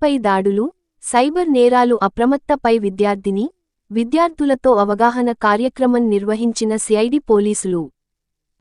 మహిళలపై దాడులు సైబర్ నేరాలు అప్రమత్తపై విద్యార్థిని విద్యార్థులతో అవగాహన కార్యక్రమం నిర్వహించిన సిఐడి పోలీసులు.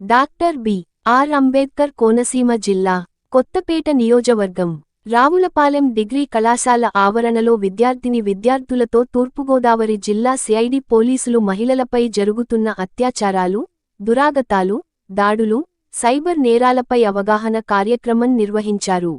Doctor B. R. Ambedkar Konaseema జిల్లా కొత్తపేట నియోజవర్గం రావులపాలెం డిగ్రీ కళాశాల ఆవరణలో విద్యార్థిని విద్యార్థులతో తూర్పుగోదావరి జిల్లా సిఐడి పోలీసులు మహిళలపై జరుగుతున్న అత్యాచారాలు దురాగతాలు దాడులు సైబర్ నేరాలపై అవగాహన కార్యక్రమం నిర్వహించారు.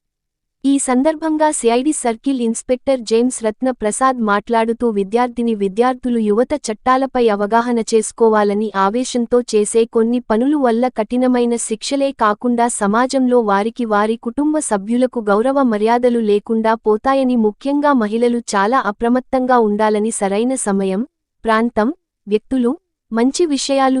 ఈ సందర్భంగా CID circle inspector James Ratna Prasad మాట్లాడుతూ విద్యార్థిని విద్యార్థులు యువత చట్టాలపై అవగాహన చేసుకోవాలని ఆవేశంతో చేసే కొన్ని పనులు వల్ల కఠినమైన శిక్షలే కాకుండా సమాజంలో వారికి వారి కుటుంబ సభ్యులకు గౌరవ మర్యాదలు లేకుండా పోతాయని ముఖ్యంగా మహిళలు చాలా అప్రమత్తంగా ఉండాలని సరైన సమయం ప్రాంతం వ్యక్తులు మంచి విషయాలు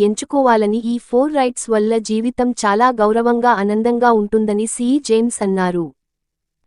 ఎంచుకోవాలని ఈ ఫోర్ రైట్స్ వల్ల జీవితం చాలా గౌరవంగా ఆనందంగా ఉంటుందని సిఈ జేమ్స్ అన్నారు.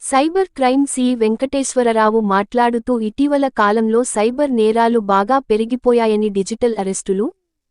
సైబర్ క్రైమ్ సి వెంకటేశ్వరరావు మాట్లాడుతూ ఇటీవల కాలంలో సైబర్ నేరాలు బాగా పెరిగిపోయాయని డిజిటల్ అరెస్టులు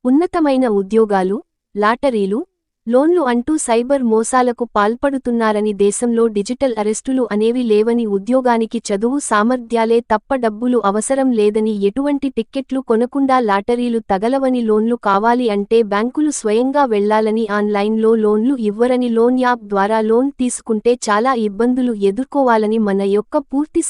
ఉన్నతమైన ఉద్యోగాలు లాటరీలు లోన్లు అంటూ సైబర్ మోసాలకు పాల్పడుతున్నారని దేశంలో డిజిటల్ అరెస్టులు అనేవి లేవని ఉద్యోగానికి చదువు సామర్థ్యాలే తప్ప డబ్బులు అవసరం లేదని ఎటువంటి టిక్కెట్లు కొనకుండా లాటరీలు తగలవని లోన్లు కావాలి అంటే బ్యాంకులు స్వయంగా వెళ్ళాలని ఆన్లైన్లో లోన్లు ఇవ్వరని లోన్ యాప్ ద్వారా లోన్ తీసుకుంటే చాలా ఇబ్బందులు ఎదుర్కోవాలని మన యొక్క పూర్తి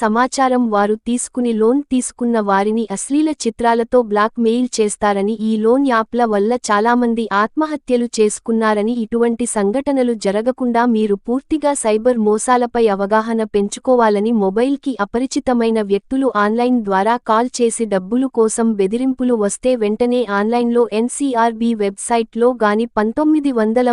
సమాచారం వారు తీసుకుని లోన్ తీసుకున్న వారిని అశ్లీల చిత్రాలతో బ్లాక్ మెయిల్ చేస్తారని ఈ లోన్ యాప్ల వల్ల చాలామంది ఆత్మహత్యలు చేసుకున్నారని ఇటువంటి సంఘటనలు జరగకుండా మీరు పూర్తిగా సైబర్ మోసాలపై అవగాహన పెంచుకోవాలని మొబైల్కి అపరిచితమైన వ్యక్తులు ఆన్లైన్ ద్వారా కాల్ చేసి డబ్బులు కోసం బెదిరింపులు వస్తే వెంటనే ఆన్లైన్లో ఎన్సీఆర్బీ వెబ్సైట్లో గాని పంతొమ్మిది వందల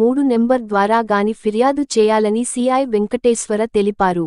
మూడు నెంబర్ ద్వారా గాని ఫిర్యాదు చేయాలని సిఐ వెంకటేశ్వర తెలిపారు.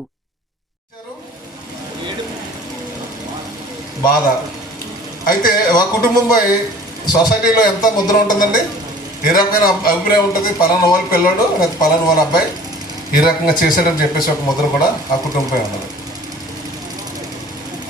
బాధ. అయితే కుటుంబంపై సొసైటీలో ఎంత ముద్ర ఉంటుందండి? రకమైన అభిప్రాయం ఉంటుంది. పలానా వాళ్ళ పిల్లాడు లేకపోతే పలానా వాళ్ళ అబ్బాయి. ఈ రకంగా చేశాడని చెప్పేసి ఒక ముద్ర కూడా ఆ కుటుంబంపై ఉన్నది.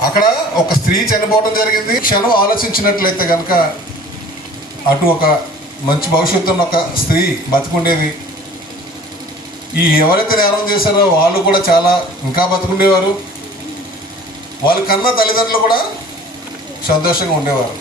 అక్కడ ఒక స్త్రీ చనిపోవడం జరిగింది. క్షణం ఆలోచించినట్లయితే కనుక అటు ఒక మంచి భవిష్యత్తు ఒక స్త్రీ బతుకుండేది. ఈ ఎవరైతే నేరం చేశారో వాళ్ళు కూడా చాలా ఇంకా బతుకుండేవారు. వాళ్ళ కన్నా తల్లిదండ్రులు కూడా సంతోషంగా ఉండేవారు.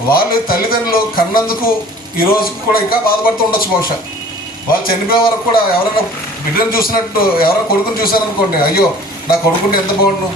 వాళ్ళు తల్లిదండ్రులు కన్నందుకు ఈ రోజు కూడా ఇంకా బాధపడుతూ ఉండొచ్చు బహుశా. వాళ్ళు చనిపోయే వరకు కూడా ఎవరైనా బిడ్డను చూసినట్టు ఎవరైనా కొడుకుని చూశారనుకోండి అయ్యో నా కొడుకుంటే ఎంత బాగుండు?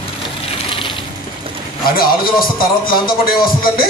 అని ఆలోచన వస్తే తర్వాత దాంతో పాటు ఏమొస్తుందండి?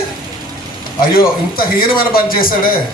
అయ్యో ఇంత హీనమైన పని చేశాడే.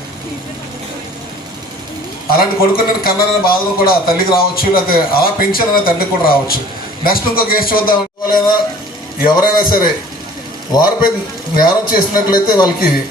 అలాంటి కొడుకుని నేను కన్నానని బాధలు కూడా తల్లికి రావచ్చు లేకపోతే అలా పెంచాననే తండ్రికి కూడా రావచ్చు. నెక్స్ట్ ఇంకో కేసు చూద్దాం. ఎవరైనా ఎవరైనా సరే వారిపై నేరం చేసినట్లయితే వాళ్ళకి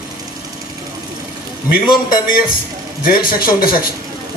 మినిమం టెన్ ఇయర్స్ జైలు శిక్ష ఉండే శిక్ష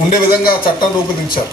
ఉండే విధంగా చట్టాన్ని రూపొందించారు.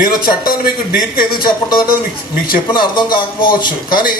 నేను చట్టాన్ని మీకు డీప్గా ఎందుకు చెప్పడం అనేది మీకు మీకు చెప్పిన అర్థం కాకపోవచ్చు. కానీ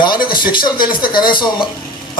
దాని యొక్క శిక్షలు తెలిస్తే కనీసం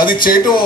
అది చేయటం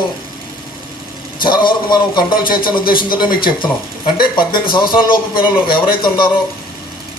చాలా వరకు మనం కంట్రోల్ చేయొచ్చనే ఉద్దేశంతో మీకు చెప్తున్నాం. అంటే పద్దెనిమిది సంవత్సరాల లోపు పిల్లలు ఎవరైతే ఉన్నారో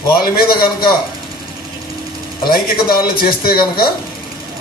వాళ్ళ మీద కనుక లైంగిక దాడులు చేస్తే కనుక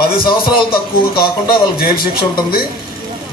పది సంవత్సరాలు తక్కువ కాకుండా వాళ్ళకి జైలు శిక్ష ఉంటుంది.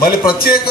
మళ్ళీ ప్రత్యేక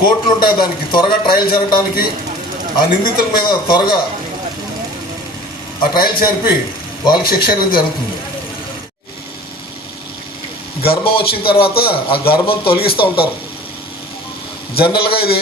కోర్టులు ఉంటాయి దానికి. త్వరగా ట్రయల్ జరగడానికి ఆ నిందితుల మీద త్వరగా ఆ ట్రయల్ జరిపి వాళ్ళకి శిక్ష అనేది జరుగుతుంది. గర్భం వచ్చిన తర్వాత ఆ గర్భం తొలగిస్తూ ఉంటారు. జనరల్గా ఇది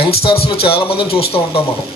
యంగ్స్టర్స్లో చాలామందిని చూస్తూ ఉంటాం మనం.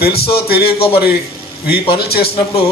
తెలుసో తెలియకో మరి ఈ పనులు చేసినప్పుడు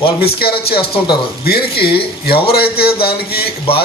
వాళ్ళు మిస్క్యారేజ్ చేస్తుంటారు. దీనికి ఎవరైతే దానికి బా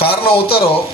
కారణం అవుతారో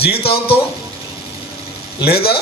జీవితాంతం లేదా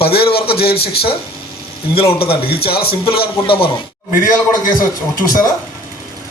పదేళ్ళ వరకు జైలు శిక్ష ఇందులో ఉంటుందండి. ఇది చాలా సింపుల్గా అనుకుంటాం మనం. మిరియాలు కూడా కేసు చూసారా?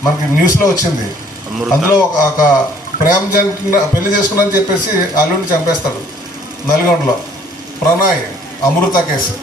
మనకి న్యూస్లో వచ్చింది. అందులో ఒక ఒక ప్రేమ జంట పెళ్ళి చేసుకున్నాని చెప్పేసి అల్లుడిని చంపేస్తాడు. నల్గొండలో. ప్రణయ్ అమృత కేసు.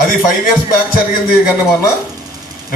అది ఫైవ్ ఇయర్స్ బ్యాక్ జరిగింది కానీ మొన్న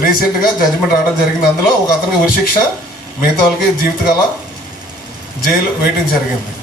రీసెంట్గా జడ్జిమెంట్ రావడం జరిగింది. అందులో ఒక అతనికి ఉరిశిక్ష మిగతా వాళ్ళకి జీవితకాల జైలు వేయటం జరిగింది.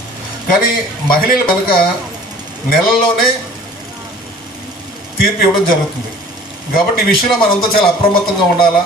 కానీ మహిళలు కనుక నెలల్లోనే తీర్పు ఇవ్వడం జరుగుతుంది. కాబట్టి ఈ విషయంలో మనంతా చాలా అప్రమత్తంగా ఉండాలా?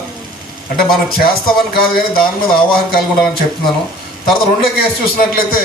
అంటే మనం చేస్తామని కాదు కానీ దాని మీద అవగాహన కలిగి ఉండాలని చెప్తున్నాను. తర్వాత రెండో కేసు చూసినట్లయితే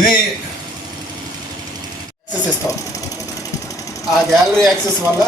ఇది యాక్సెస్ ఇస్తాం. ఆ గ్యాలరీ యాక్సెస్ వల్ల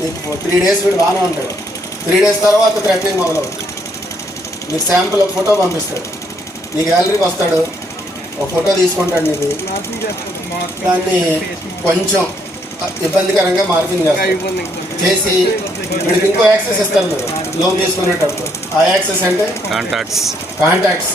మీకు త్రీ డేస్ వీడు బాగానే ఉంటాడు. త్రీ డేస్ తర్వాత థ్రెటనింగ్ మొదలవుతుంది. మీకు శాంపుల్ ఫోటో పంపిస్తాడు. నీ గ్యాలరీకి వస్తాడు. ఒక ఫోటో తీసుకుంటాడు నీది దాన్ని కొంచెం ఇబ్బందికరంగా మార్పింగ్ చేసి వీడికి ఇంకో యాక్సెస్ ఇస్తారు మీరు లోన్ తీసుకునేటప్పుడు. ఆ యాక్సెస్ అంటే? కాంటాక్ట్స్ కాంటాక్ట్స్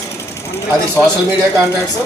అది సోషల్ మీడియా కాంటాక్ట్స్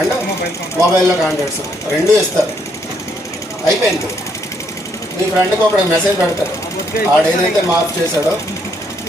అండ్ మొబైల్లో కాంటాక్ట్స్ రెండు ఇస్తారు. అయిపోయింది. మీ ఫ్రెండ్కి ఒక మెసేజ్ పెడతాడు. ఆడు ఏదైతే మార్క్ చేశాడో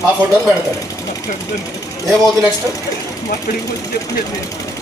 ఆ ఫోటోని పెడతాడు. ఏమవుతుంది నెక్స్ట్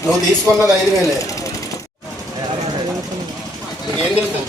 నువ్వు తీసుకున్నది ఐదు వేలే. ఏం తెలుసు?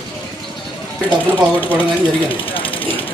డబ్బులు పోగొట్టుకోవడం కానీ జరిగింది.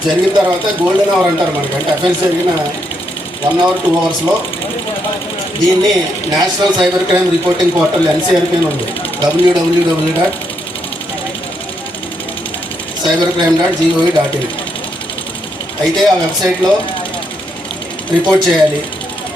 జరిగిన తర్వాత గోల్డెన్ అవర్ అంటారు మనకి. అంటే అఫెన్స్ జరిగిన వన్ అవర్ టూ అవర్స్లో దీన్ని national cyber crime reporting portal NCRP అని ఉంది. WWW dot cyber crime dot GOV dot in అయితే ఆ వెబ్సైట్లో రిపోర్ట్ చేయాలి.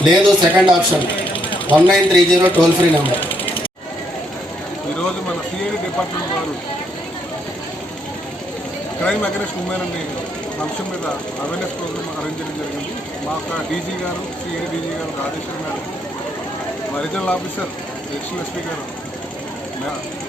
లేదు second option one nine three zero toll free number. ఈరోజు మన సిఐడి డిపార్ట్మెంట్ వారు క్రైమ్ అగ్రెస్ట్ ఉమెన్ అనే అంశం మీద అవేర్నెస్ ప్రోగ్రామ్ అరేంజ్ చేయడం జరిగింది. మా యొక్క డీజీ గారు సిఐడి డీజీ గారు ఆదేశం గారు మా రీజనల్ ఆఫీసర్ ఎక్స్ఎల్ ఎస్పీ గారు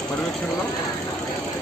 పర్యవేక్షణలో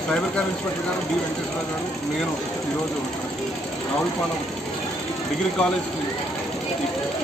సైబర్ క్రైమ్ ఇన్స్పెక్టర్ గారు డి వెంకటేశ్వర గారు నేను ఈరోజు రావులపాలెం డిగ్రీ కాలేజ్కి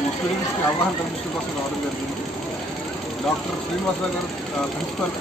ఈ స్టూడెంట్స్కి అవగాహన కల్పించడం కోసం రావడం జరిగింది. డాక్టర్ శ్రీనివాసరావు గారు ప్రిన్సిపల్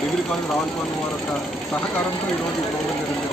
డిగ్రీ కాలేజ్ రావులపాలెం వారి యొక్క సహకారంతో ఈరోజు ఈ ప్రోగ్రాం జరిగింది.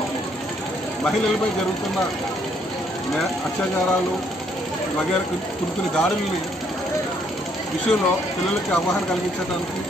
మహిళలపై జరుగుతున్న అత్యాచారాలు వగేర కొన్ని దాడుల్ని విషయంలో పిల్లలకి అవగాహన కలిగించడానికి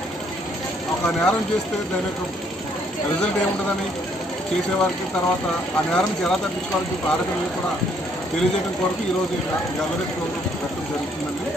ఒక నేరం చేస్తే దాని యొక్క రిజల్ట్ ఏముంటుందని చేసేవారికి తర్వాత ఆ నేరం నుంచి ఎలా తప్పించుకోవాలని చెప్పి కూడా తెలియజేయడం కొరకు ఈరోజు ఈ అవేర్నెస్ ప్రోగ్రాం పెట్టడం జరుగుతుందండి.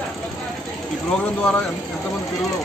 ఈ ప్రోగ్రాం ద్వారా ఎంతమంది పిల్లలు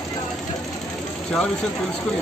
చాలా విషయాలు తెలుసుకుని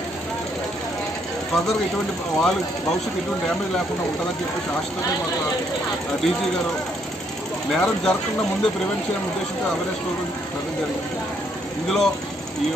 ఫర్దర్గా ఎటువంటి వాళ్ళు భవిష్యత్తు ఎటువంటి డ్యామేజ్ లేకుండా ఉంటుందని చెప్పేసి ఆశతో మాకు డీజీ గారు నేరం జరగకుండా ముందే ప్రివెంట్ చేయడం ఉద్దేశంతో అవేర్నెస్ ప్రోగ్రామ్ పెట్టడం జరిగింది. ఇందులో ఈ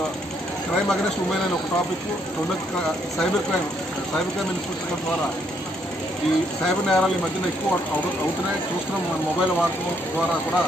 క్రైమ్ అగ్రెస్ట్ ఉమెన్ అనే ఒక టాపిక్ రెండు cyber crime cyber crime inspector ద్వారా ఈ సైబర్ నేరాలు ఈ మధ్యన ఎక్కువ అవుతున్నాయి. చూస్తున్నాం మన మొబైల్ వాడకం ద్వారా కూడా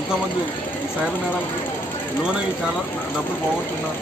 ఎంతోమంది ఈ సైబర్ నేరాలు లోనయ్యి చాలా డబ్బులు పోగొట్టున్నారు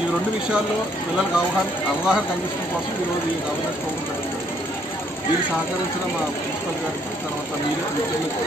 ఈ రెండు విషయాల్లో పిల్లలకు అవగాహన అవగాహన కల్పించడం కోసం ఈరోజు ఈ అవేర్నెస్ ప్రోగ్రామ్ పెట్టడం జరిగింది. సహకరించిన మా ప్రిన్సిపల్ గారికి తర్వాత మీరు మిత్రులకు